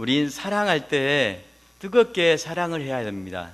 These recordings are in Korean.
우린 사랑할 때 뜨겁게 사랑을 해야 됩니다.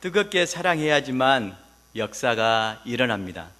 뜨겁게 사랑해야지만 역사가 일어납니다.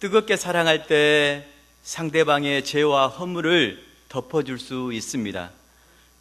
뜨겁게 사랑할 때 상대방의 죄와 허물을 덮어줄 수 있습니다.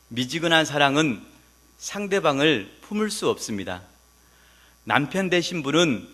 미지근한 사랑은 상대방을 품을 수 없습니다. 남편 되신 분은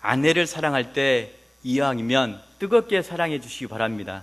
아내를 사랑할 때 이왕이면 뜨겁게 사랑해 주시기 바랍니다.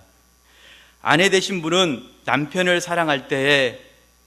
아내 되신 분은 남편을 사랑할 때에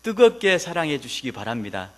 뜨겁게 사랑해 주시기 바랍니다.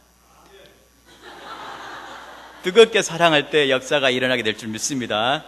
뜨겁게 사랑할 때 역사가 일어나게 될 줄 믿습니다.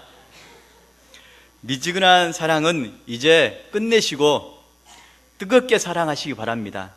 미지근한 사랑은 이제 끝내시고 뜨겁게 사랑하시기 바랍니다.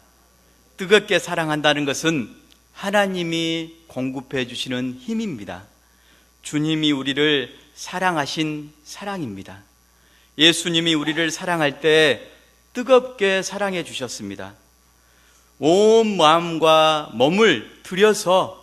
뜨겁게 사랑한다는 것은 하나님이 공급해 주시는 힘입니다. 주님이 우리를 사랑하신 사랑입니다. 예수님이 우리를 사랑할 때 뜨겁게 사랑해 주셨습니다. 온 마음과 몸을 들여서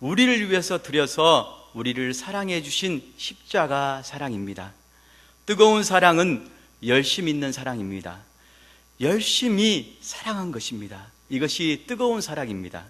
우리를 위해서 들여서 우리를 사랑해 주신 십자가 사랑입니다. 뜨거운 사랑은 열심 있는 사랑입니다. 열심히 사랑한 것입니다. 이것이 뜨거운 사랑입니다.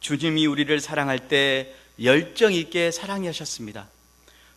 주님이 우리를 사랑할 때 열정 있게 사랑하셨습니다.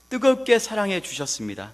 뜨겁게 사랑해 주셨습니다.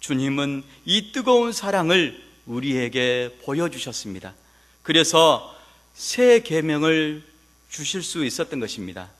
주님은 이 뜨거운 사랑을 우리에게 보여주셨습니다. 그래서 새 계명을 주실 수 있었던 것입니다.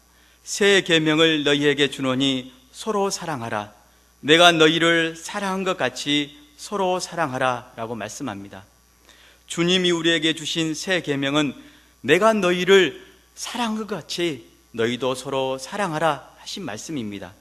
새 계명을 너희에게 주노니 서로 사랑하라. 내가 너희를 사랑한 것 같이 서로 사랑하라라고 말씀합니다. 주님이 우리에게 주신 새 계명은 내가 너희를 사랑한 것 같이 너희도 서로 사랑하라 하신 말씀입니다.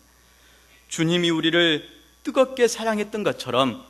주님이 우리를 뜨겁게 사랑했던 것처럼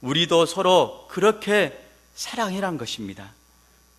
우리도 서로 그렇게 사랑해란 것입니다.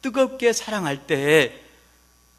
뜨겁게 사랑할 때에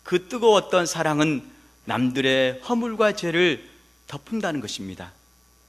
그 뜨거웠던 사랑은 남들의 허물과 죄를 덮은다는 것입니다.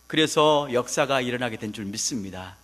그래서 역사가 일어나게 된 줄 믿습니다.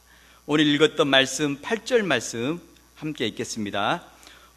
오늘 읽었던 말씀, 8절 말씀 함께 읽겠습니다.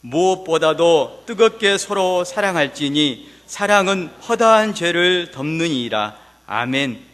무엇보다도 뜨겁게 서로 사랑할지니 사랑은 허다한 죄를 덮느니라. 아멘.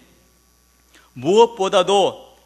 무엇보다도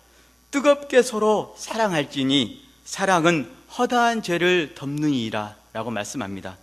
뜨겁게 서로 사랑할지니 사랑은 허다한 죄를 덮느니라. 라고 말씀합니다.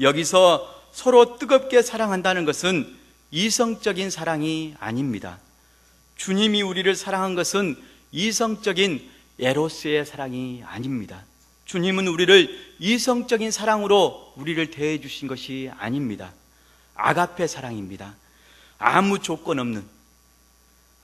여기서 서로 뜨겁게 사랑한다는 것은 이성적인 사랑이 아닙니다. 주님이 우리를 사랑한 것은 이성적인 에로스의 사랑이 아닙니다. 주님은 우리를 이성적인 사랑으로 우리를 대해 주신 것이 아닙니다. 아가페 사랑입니다. 아무 조건 없는,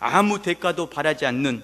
아무 대가도 바라지 않는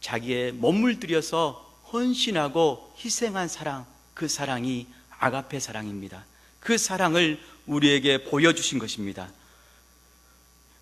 자기의 몸을 들여서 헌신하고 희생한 사랑, 그 사랑이 아가페 사랑입니다. 그 사랑을 우리에게 보여주신 것입니다.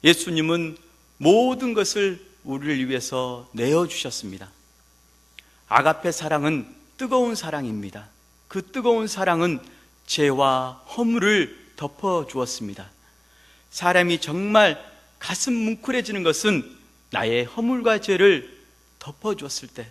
예수님은 모든 것을 우리를 위해서 내어주셨습니다. 아가페 사랑은 뜨거운 사랑입니다. 그 뜨거운 사랑은 죄와 허물을 덮어 주었습니다. 사람이 정말 가슴 뭉클해지는 것은 나의 허물과 죄를 덮어 주었을 때,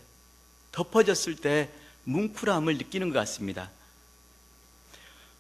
덮어졌을 때 뭉클함을 느끼는 것 같습니다.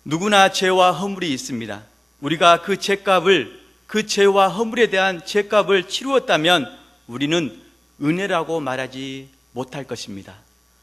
누구나 죄와 허물이 있습니다. 우리가 그 죄값을 그 죄와 허물에 대한 죄값을 치루었다면 우리는 은혜라고 말하지 못할 것입니다.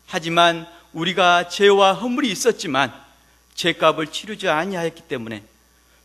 하지만 우리가 죄와 허물이 있었지만 죄값을 치르지 아니하였기 때문에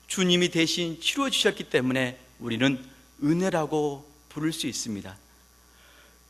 주님이 대신 치루어 주셨기 때문에 우리는 은혜라고 부를 수 있습니다.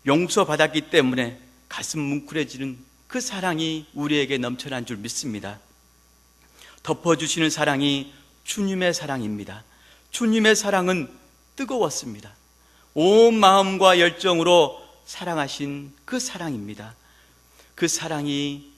용서받았기 때문에 가슴 뭉클해지는 그 사랑이 우리에게 넘쳐난 줄 믿습니다. 덮어주시는 사랑이 주님의 사랑입니다. 주님의 사랑은 뜨거웠습니다. 온 마음과 열정으로 사랑하신 그 사랑입니다. 그 사랑이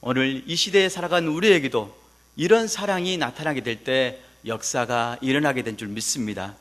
오늘 이 시대에 살아간 우리에게도 이런 사랑이 나타나게 될 때 역사가 일어나게 된 줄 믿습니다.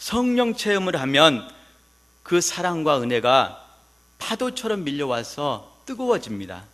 성령 체험을 하면 그 사랑과 은혜가 파도처럼 밀려와서 뜨거워집니다.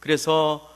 그래서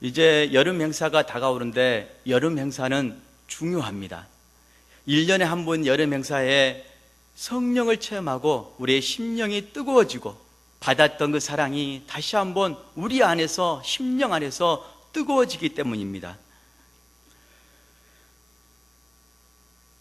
이제 여름 행사가 다가오는데 여름 행사는 중요합니다. 1년에 한 번 여름 행사에 성령을 체험하고 우리의 심령이 뜨거워지고 받았던 그 사랑이 다시 한번 우리 안에서 심령 안에서 뜨거워지기 때문입니다.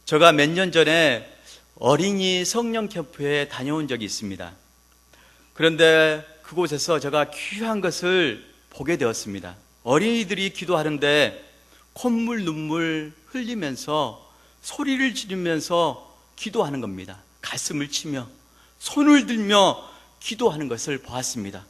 제가 몇 년 전에 어린이 성령 캠프에 다녀온 적이 있습니다. 그런데 그곳에서 제가 귀한 것을 보게 되었습니다. 어린이들이 기도하는데 콧물, 눈물 흘리면서 소리를 지르면서 기도하는 겁니다. 가슴을 치며 손을 들며 기도하는 것을 보았습니다.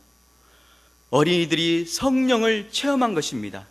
어린이들이 성령을 체험한 것입니다.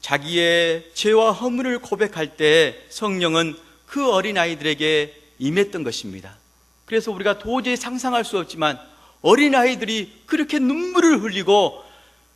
자기의 죄와 허물을 고백할 때 성령은 그 어린아이들에게 임했던 것입니다. 그래서 우리가 도저히 상상할 수 없지만 어린아이들이 그렇게 눈물을 흘리고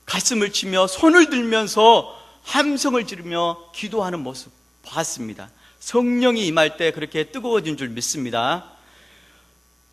가슴을 치며 손을 들면서 함성을 지르며 기도하는 모습 봤습니다. 성령이 임할 때 그렇게 뜨거워진 줄 믿습니다.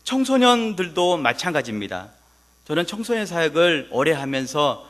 청소년들도 마찬가지입니다. 저는 청소년 사역을 오래 하면서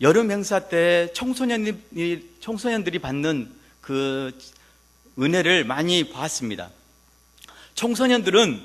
여름 행사 때 청소년들이, 청소년들이 받는 그 은혜를 많이 봤습니다. 청소년들은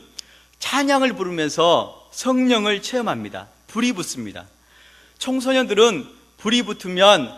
찬양을 부르면서 성령을 체험합니다. 불이 붙습니다. 청소년들은 불이 붙으면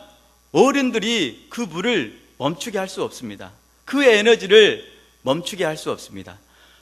어른들이 그 불을 멈추게 할 수 없습니다. 그 에너지를 멈추게 할 수 없습니다.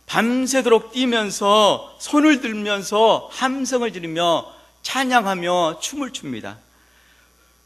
밤새도록 뛰면서 손을 들면서 함성을 지르며 찬양하며 춤을 춥니다.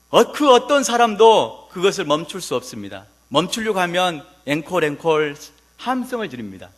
어, 그 어떤 사람도 그것을 멈출 수 없습니다. 멈추려고 하면 앵콜 앵콜 함성을 지릅니다.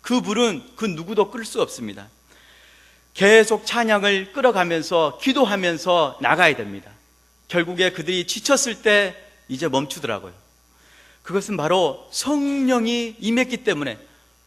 그 불은 그 누구도 끌 수 없습니다. 계속 찬양을 끌어가면서 기도하면서 나가야 됩니다. 결국에 그들이 지쳤을 때 이제 멈추더라고요. 그것은 바로 성령이 임했기 때문에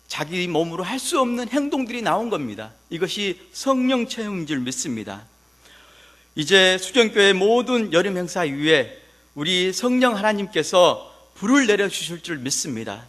자기 몸으로 할 수 없는 행동들이 나온 겁니다. 이것이 성령 체험인 줄 믿습니다. 이제 수정교회 모든 여름 행사 이후에 우리 성령 하나님께서 불을 내려주실 줄 믿습니다.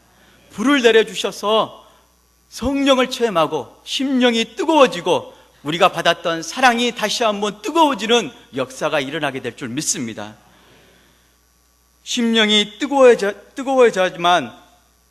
불을 내려주셔서 성령을 체험하고 심령이 뜨거워지고 우리가 받았던 사랑이 다시 한번 뜨거워지는 역사가 일어나게 될 줄 믿습니다. 심령이 뜨거워져, 뜨거워져야지만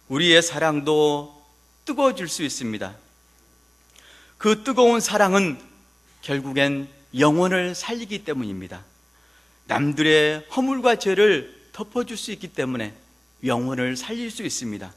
우리의 사랑도 뜨거워질 수 있습니다. 그 뜨거운 사랑은 결국엔 영혼을 살리기 때문입니다. 남들의 허물과 죄를 덮어줄 수 있기 때문에 영혼을 살릴 수 있습니다.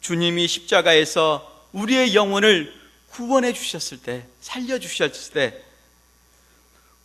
주님이 십자가에서 우리의 영혼을 구원해 주셨을 때, 살려 주셨을 때,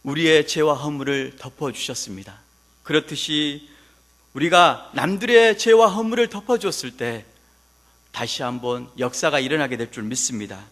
우리의 죄와 허물을 덮어 주셨습니다. 그렇듯이 우리가 남들의 죄와 허물을 덮어 줬을 때, 다시 한번 역사가 일어나게 될 줄 믿습니다.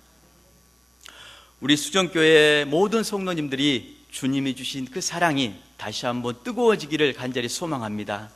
우리 수정교회 모든 성도님들이 주님이 주신 그 사랑이 다시 한번 뜨거워지기를 간절히 소망합니다.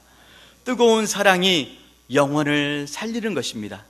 뜨거운 사랑이 영혼을 살리는 것입니다.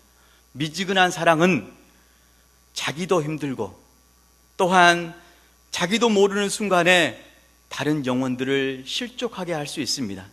미지근한 사랑은 자기도 힘들고 또한 자기도 모르는 순간에 다른 영혼들을 실족하게 할 수 있습니다.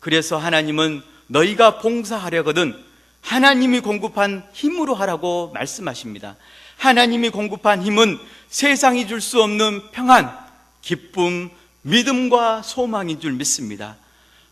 그래서 하나님은 너희가 봉사하려거든 하나님이 공급한 힘으로 하라고 말씀하십니다. 하나님이 공급한 힘은 세상이 줄 수 없는 평안, 기쁨, 믿음과 소망인 줄 믿습니다.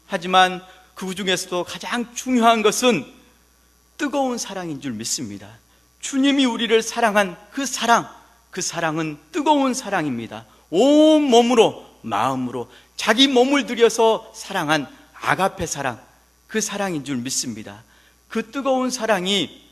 하지만 그 중에서도 가장 중요한 것은 뜨거운 사랑인 줄 믿습니다. 주님이 우리를 사랑한 그 사랑, 그 사랑은 뜨거운 사랑입니다. 온 몸으로, 마음으로, 자기 몸을 들여서 사랑한 아가페 사랑, 그 사랑인 줄 믿습니다. 그 뜨거운 사랑이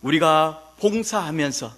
우리가 봉사하면서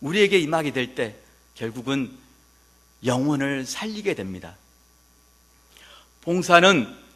우리에게 임하게 될 때 결국은 영혼을 살리게 됩니다. 봉사는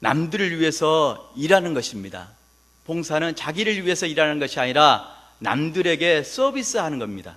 남들을 위해서 일하는 것입니다. 봉사는 자기를 위해서 일하는 것이 아니라 남들에게 서비스하는 겁니다.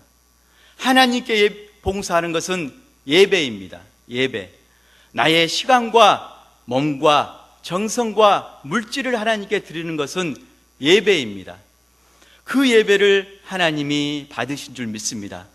하나님께 봉사하는 것은 예배입니다. 예배. 나의 시간과 몸과 정성과 물질을 하나님께 드리는 것은 예배입니다. 그 예배를 하나님이 받으신 줄 믿습니다.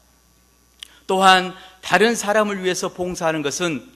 또한 다른 사람을 위해서 봉사하는 것은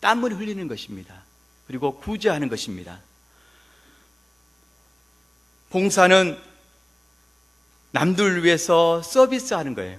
땀을 흘리는 것입니다. 그리고 구제하는 것입니다. 봉사는 남들을 위해서 서비스하는 거예요.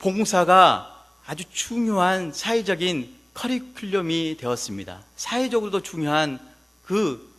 봉사가 아주 중요한 사회적인 커리큘럼이 되었습니다. 사회적으로도 중요한 그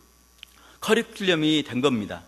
커리큘럼이 된 겁니다.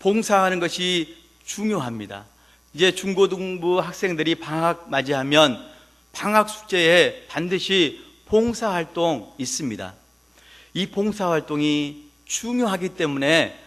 봉사하는 것이 중요합니다. 이제 중고등부 학생들이 방학 맞이하면 방학 숙제에 반드시 봉사 활동 있습니다. 이 봉사 활동이 중요하기 때문에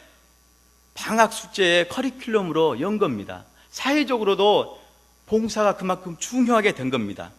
방학 숙제의 커리큘럼으로 연 겁니다. 사회적으로도 봉사가 그만큼 중요하게 된 겁니다.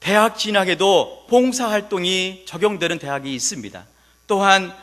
대학 진학에도 봉사활동이 적용되는 대학이 있습니다. 또한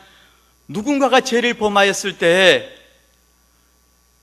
누군가가 죄를 범하였을 때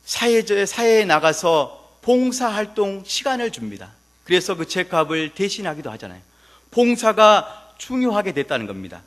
사회, 사회에 나가서 봉사활동 시간을 줍니다. 그래서 그 죄값을 대신하기도 하잖아요. 봉사가 중요하게 됐다는 겁니다.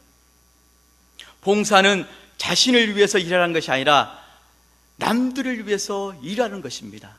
봉사는 자신을 위해서 일하는 것이 아니라 남들을 위해서 일하는 것입니다.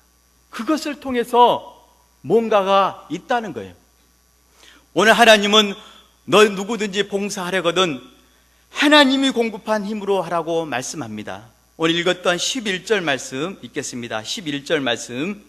그것을 통해서 뭔가가 있다는 거예요. 오늘 하나님은 너 누구든지 봉사하려거든 하나님이 공급한 힘으로 하라고 말씀합니다. 오늘 읽었던 11절 말씀 읽겠습니다. 11절 말씀.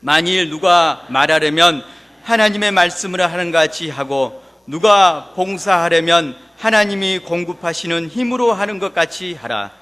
만일 누가 말하려면 하나님의 말씀을 하는 것 같이 하고 누가 봉사하려면 하나님이 공급하시는 힘으로 하는 것 같이 하라.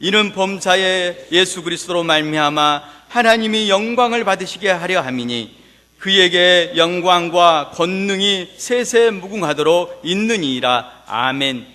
이는 범사에 예수 그리스도로 말미암아 하나님이 영광을 받으시게 하려 함이니 그에게 영광과 권능이 세세 무궁하도록 있느니라. 아멘.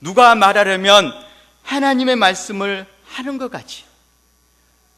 누가 말하려면 하나님의 말씀을 하는 것 같이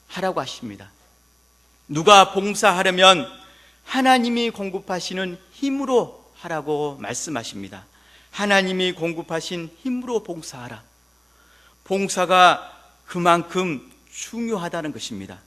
하라고 하십니다. 누가 봉사하려면 하나님이 공급하시는 힘으로 하라고 말씀하십니다. 하나님이 공급하신 힘으로 봉사하라. 봉사가 그만큼 중요하다는 것입니다.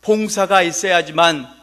봉사가 있어야지만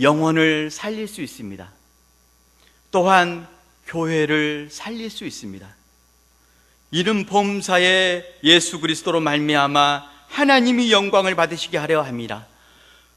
영혼을 살릴 수 있습니다. 또한 교회를 살릴 수 있습니다. 이름 범사에 예수 그리스도로 말미암아 하나님이 영광을 받으시게 하려 함이라.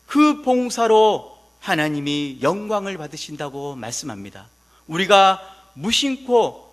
그 봉사로 하나님이 영광을 받으신다고 말씀합니다. 우리가 무심코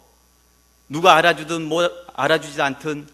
누가 알아주든 뭐 알아주지 않든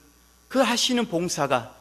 그 하시는 봉사가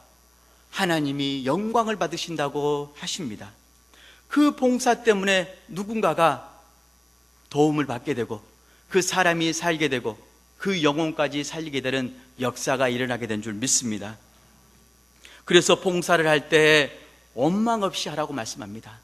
하나님이 영광을 받으신다고 하십니다. 그 봉사 때문에 누군가가 도움을 받게 되고 그 사람이 살게 되고 그 영혼까지 살리게 되는 역사가 일어나게 된 줄 믿습니다. 그래서 봉사를 할 때 원망 없이 하라고 말씀합니다.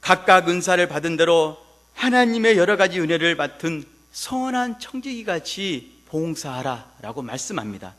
각각 은사를 받은 대로 하나님의 여러 가지 은혜를 맡은 선한 청지기 같이 봉사하라 라고 말씀합니다.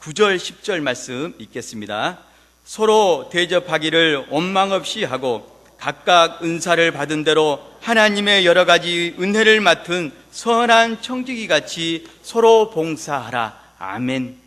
9절, 10절 말씀 읽겠습니다. 서로 대접하기를 원망 없이 하고 각각 은사를 받은 대로 하나님의 여러 가지 은혜를 맡은 선한 청지기 같이 서로 봉사하라. 아멘.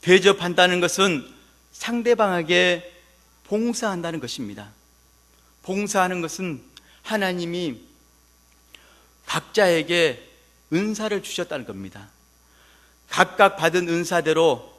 대접한다는 것은 상대방에게 봉사한다는 것입니다. 봉사하는 것은 하나님이 각자에게 은사를 주셨다는 겁니다. 각각 받은 은사대로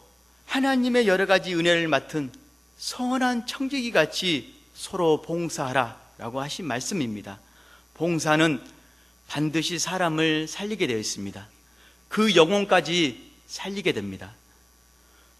하나님의 여러 가지 은혜를 맡은 선한 청지기 같이 서로 봉사하라 라고 하신 말씀입니다. 봉사는 반드시 사람을 살리게 되어 있습니다. 그 영혼까지 살리게 됩니다.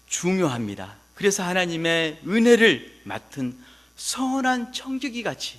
중요합니다. 그래서 하나님의 은혜를 맡은 선한 청지기 같이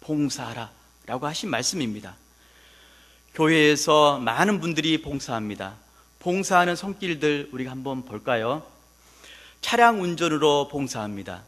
봉사하라 라고 하신 말씀입니다. 교회에서 많은 분들이 봉사합니다. 봉사하는 손길들 우리가 한번 볼까요? 차량 운전으로 봉사합니다.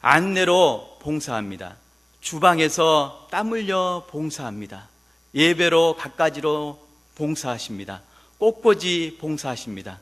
안내로 봉사합니다. 주방에서 땀 흘려 봉사합니다. 예배로 갖가지로 봉사하십니다. 꽃꽂이 봉사하십니다.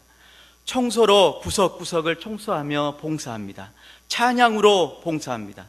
청소로 구석구석을 청소하며 봉사합니다. 찬양으로 봉사합니다.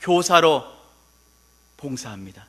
교사로 봉사합니다.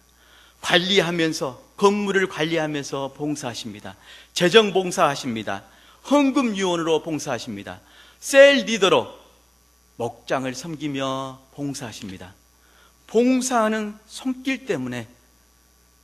관리하면서 건물을 관리하면서 봉사하십니다. 재정 봉사하십니다. 헌금 유언으로 봉사하십니다. 셀 리더로 목장을 섬기며 봉사하십니다. 봉사하는 손길 때문에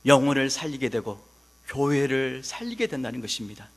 영혼을 살리게 되고 교회를 살리게 된다는 것입니다.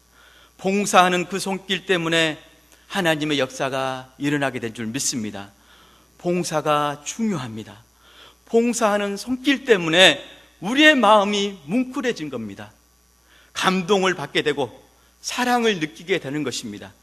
봉사하는 그 손길 때문에 하나님의 역사가 일어나게 된 줄 믿습니다. 봉사가 중요합니다. 봉사하는 손길 때문에 우리의 마음이 뭉클해진 겁니다. 감동을 받게 되고 사랑을 느끼게 되는 것입니다.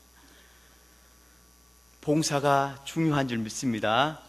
봉사가 중요한 줄 믿습니다.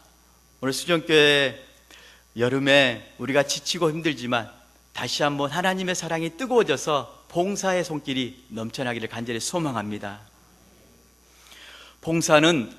오늘 수정교회 여름에 우리가 지치고 힘들지만 다시 한번 하나님의 사랑이 뜨거워져서 봉사의 손길이 넘쳐나기를 간절히 소망합니다. 봉사는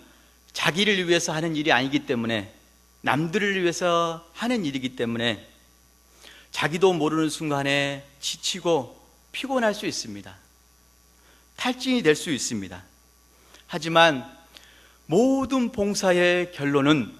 자기를 위해서 하는 일이 아니기 때문에 남들을 위해서 하는 일이기 때문에 자기도 모르는 순간에 지치고 피곤할 수 있습니다. 탈진이 될 수 있습니다. 하지만 모든 봉사의 결론은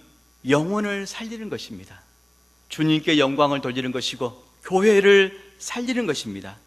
영혼을 살리는 것입니다. 주님께 영광을 돌리는 것이고 교회를 살리는 것입니다.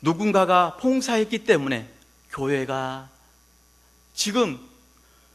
누군가가 봉사했기 때문에 교회가 지금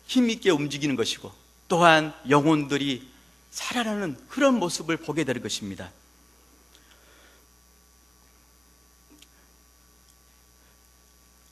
힘있게 움직이는 것이고 또한 영혼들이 살아나는 그런 모습을 보게 될 것입니다.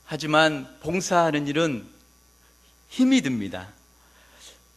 하지만 봉사하는 일은 힘이 듭니다.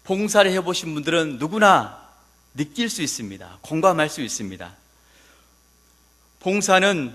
봉사를 해보신 분들은 누구나 느낄 수 있습니다. 공감할 수 있습니다. 봉사는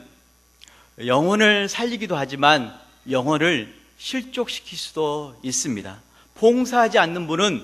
영혼을 살리기도 하지만 영혼을 실족시킬 수도 있습니다. 봉사하지 않는 분은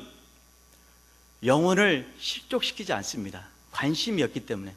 영혼을 실족시키지 않습니다. 관심이 없기 때문에.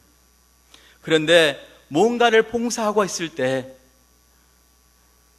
그런데 뭔가를 봉사하고 있을 때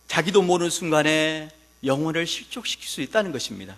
자기도 모르는 순간에 영혼을 실족시킬 수 있다는 것입니다.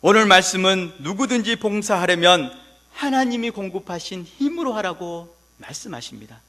오늘 말씀은 누구든지 봉사하려면 하나님이 공급하신 힘으로 하라고 말씀하십니다.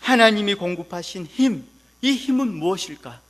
하나님이 공급하신 힘, 이 힘은 무엇일까?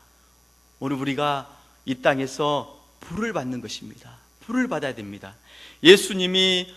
오늘 우리가 이 땅에서 불을 받는 것입니다. 불을 받아야 됩니다. 예수님이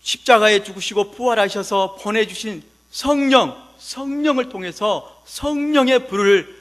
십자가에 죽으시고 부활하셔서 보내주신 성령, 성령을 통해서 성령의 불을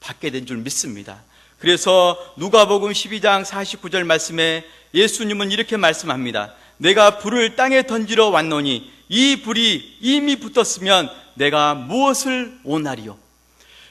받게 된 줄 믿습니다. 그래서 누가복음 12장 49절 말씀에 예수님은 이렇게 말씀합니다. 내가 불을 땅에 던지러 왔노니 이 불이 이미 붙었으면 내가 무엇을 원하리요?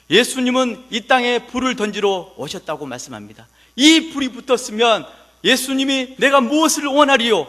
예수님은 이 땅에 불을 던지러 오셨다고 말씀합니다. 이 불이 붙었으면 예수님이 내가 무엇을 원하리요?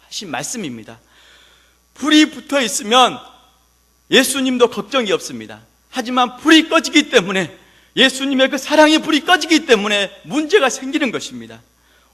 하신 말씀입니다. 불이 붙어 있으면 예수님도 걱정이 없습니다. 하지만 불이 꺼지기 때문에 예수님의 그 사랑의 불이 꺼지기 때문에 문제가 생기는 것입니다.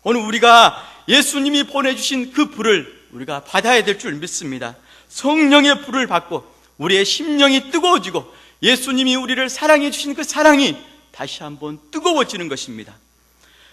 오늘 우리가 예수님이 보내주신 그 불을 우리가 받아야 될 줄 믿습니다. 성령의 불을 받고 우리의 심령이 뜨거워지고 예수님이 우리를 사랑해 주신 그 사랑이 다시 한번 뜨거워지는 것입니다.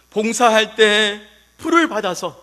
봉사할 때 불을 받아서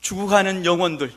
죽어가는 영혼들,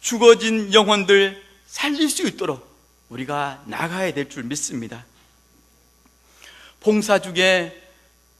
죽어진 영혼들 살릴 수 있도록 우리가 나가야 될 줄 믿습니다. 봉사 중에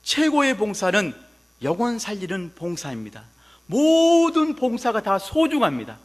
최고의 봉사는 영혼 살리는 봉사입니다. 모든 봉사가 다 소중합니다.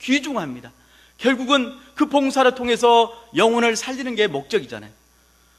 귀중합니다. 결국은 그 봉사를 통해서 영혼을 살리는 게 목적이잖아요.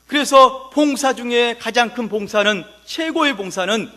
그래서 봉사 중에 가장 큰 봉사는 최고의 봉사는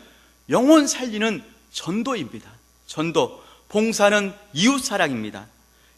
영혼 살리는 전도입니다. 전도. 봉사는 이웃 사랑입니다.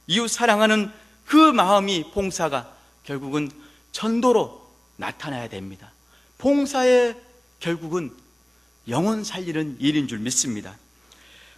이웃 사랑하는 그 마음이 봉사가 결국은 전도로 나타나야 됩니다. 봉사의 결국은 영혼 살리는 일인 줄 믿습니다.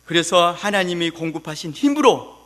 그래서 하나님이 공급하신 힘으로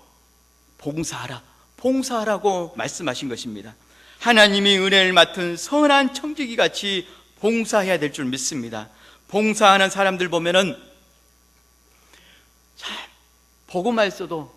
봉사하라. 봉사하라고 말씀하신 것입니다. 하나님이 은혜를 맡은 선한 청지기 같이 봉사해야 될 줄 믿습니다. 봉사하는 사람들 보면은 참 보고만 있어도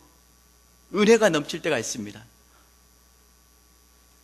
은혜가 넘칠 때가 있습니다.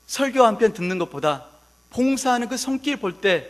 설교 한 편 듣는 것보다 봉사하는 그 손길 볼 때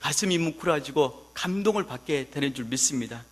가슴이 뭉클해지고 감동을 받게 되는 줄 믿습니다.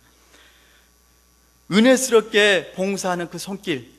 은혜스럽게 봉사하는 그 손길,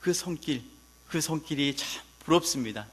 그 손길, 그 손길이 참 부럽습니다.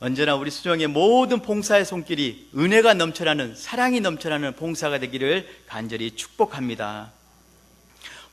언제나 우리 수정의 모든 봉사의 손길이 은혜가 넘쳐나는 사랑이 넘쳐나는 봉사가 되기를 간절히 축복합니다.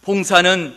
봉사는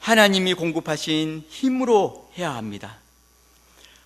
하나님이 공급하신 힘으로 해야 합니다.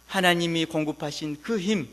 하나님이 공급하신 그 힘,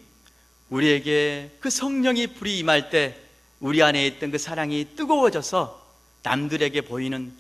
우리에게 그 성령이 불이 임할 때 우리 안에 있던 그 사랑이 뜨거워져서 남들에게 보이는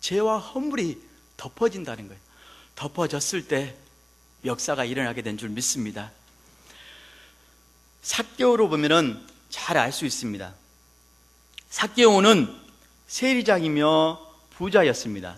죄와 허물이 덮어진다는 거예요. 덮어졌을 때 역사가 일어나게 된 줄 믿습니다. 사개오로 보면은 잘 알 수 있습니다. 사개오는 세리장이며 부자였습니다.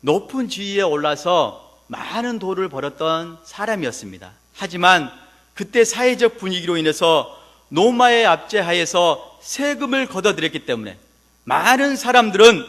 높은 지위에 올라서 많은 돈을 벌었던 사람이었습니다. 하지만 그때 사회적 분위기로 인해서 노마의 압제하에서 세금을 걷어들였기 때문에 많은 사람들은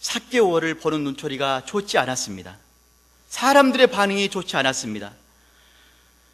사개월을 보는 눈초리가 좋지 않았습니다. 사람들의 반응이 좋지 않았습니다.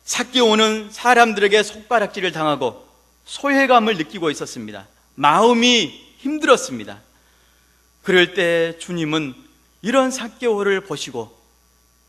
사개오는 사람들에게 손가락질을 당하고 소외감을 느끼고 있었습니다. 마음이 힘들었습니다. 그럴 때 주님은 이런 사개오를 보시고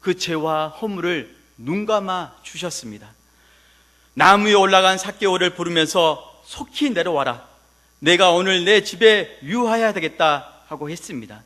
그 죄와 허물을 눈감아 주셨습니다. 나무 위에 올라간 사개오를 부르면서 속히 내려와라. 내가 오늘 내 집에 유하여야 되겠다. 하고 했습니다.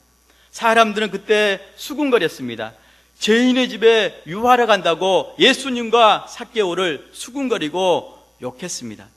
사람들은 그때 수군거렸습니다. 죄인의 집에 유하러 간다고 예수님과 사개오를 수군거리고 욕했습니다.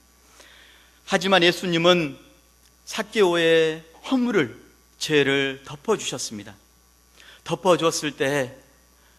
하지만 예수님은 사개오의 허물을 죄를 덮어 주셨습니다. 덮어 주었을 때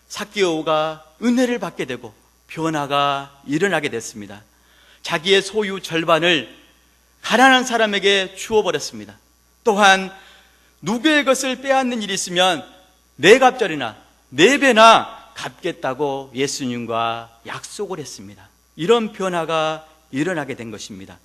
사개오가 은혜를 받게 되고 변화가 일어나게 됐습니다. 자기의 소유 절반을 가난한 사람에게 주어버렸습니다. 또한 누구의 것을 빼앗는 일이 있으면 네 갑절이나 네 배나 갚겠다고 예수님과 약속을 했습니다. 이런 변화가 일어나게 된 것입니다.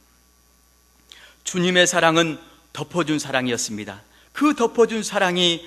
주님의 사랑은 덮어준 사랑이었습니다. 그 덮어준 사랑이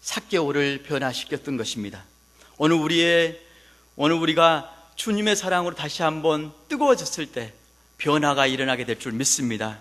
사개오를 변화시켰던 것입니다. 오늘 우리의 오늘 우리가 주님의 사랑으로 다시 한번 뜨거워졌을 때 변화가 일어나게 될 줄 믿습니다.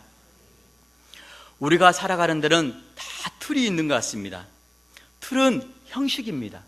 우리가 살아가는 데는 다 틀이 있는 것 같습니다. 틀은 형식입니다.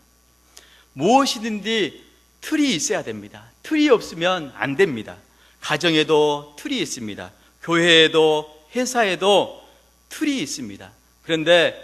무엇이든지 틀이 있어야 됩니다. 틀이 없으면 안 됩니다. 가정에도 틀이 있습니다. 교회에도 회사에도 틀이 있습니다. 그런데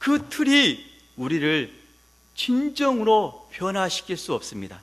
그 틀이 우리를 진정으로 변화시킬 수 없습니다.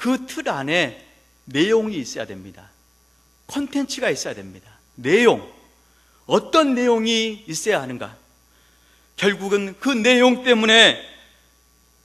그 틀 안에 내용이 있어야 됩니다. 콘텐츠가 있어야 됩니다. 내용. 어떤 내용이 있어야 하는가? 결국은 그 내용 때문에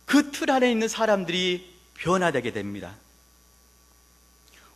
그 틀 안에 있는 사람들이 변화되게 됩니다.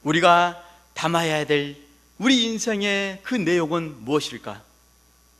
우리가 담아야 될 우리 인생의 그 내용은 무엇일까?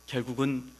결국은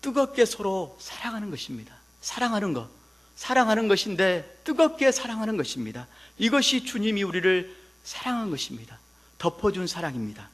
뜨겁게 서로 사랑하는 것입니다. 사랑하는 것. 사랑하는 것인데 뜨겁게 사랑하는 것입니다. 이것이 주님이 우리를 사랑한 것입니다. 덮어준 사랑입니다.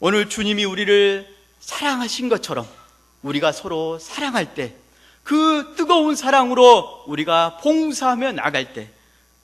오늘 주님이 우리를 사랑하신 것처럼 우리가 서로 사랑할 때 그 뜨거운 사랑으로 우리가 봉사하며 나갈 때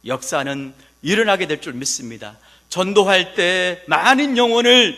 역사는 일어나게 될 줄 믿습니다. 전도할 때 많은 영혼을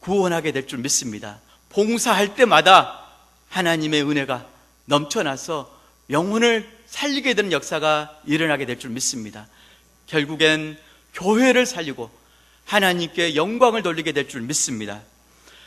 구원하게 될 줄 믿습니다. 봉사할 때마다 하나님의 은혜가 넘쳐나서 영혼을 살리게 되는 역사가 일어나게 될 줄 믿습니다. 결국엔 교회를 살리고 하나님께 영광을 돌리게 될 줄 믿습니다.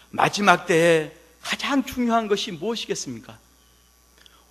마지막 때에 가장 중요한 것이 무엇이겠습니까?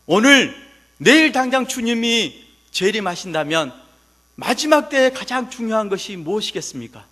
오늘, 내일 당장 주님이 재림하신다면 마지막 때에 가장 중요한 것이 무엇이겠습니까?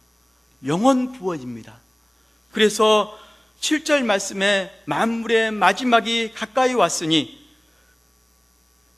영원 구원입니다. 그래서 7절 말씀에 만물의 마지막이 가까이 왔으니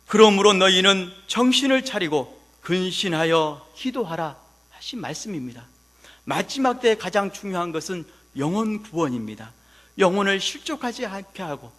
그러므로 너희는 정신을 차리고 근신하여 기도하라 하신 말씀입니다. 마지막 때 가장 중요한 것은 영혼 구원입니다. 영혼을 실족하지 않게 하고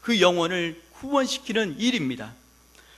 그 영혼을 구원시키는 일입니다.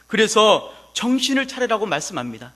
그래서 정신을 차리라고 말씀합니다.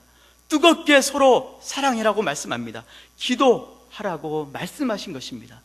뜨겁게 서로 사랑해라고 말씀합니다. 기도하라고 말씀하신 것입니다.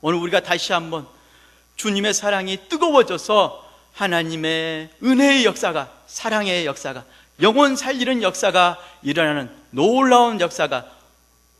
오늘 우리가 다시 한번 주님의 사랑이 뜨거워져서 하나님의 은혜의 역사가, 사랑의 역사가, 영혼 살리는 역사가 일어나는 놀라운 역사가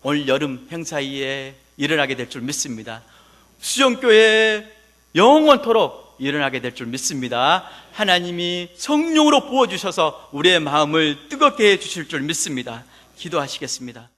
올 여름 행사위에 일어나게 될 줄 믿습니다. 수정교회 영원토록 일어나게 될 줄 믿습니다. 하나님이 성령으로 부어주셔서 우리의 마음을 뜨겁게 해 주실 줄 믿습니다. 기도하시겠습니다.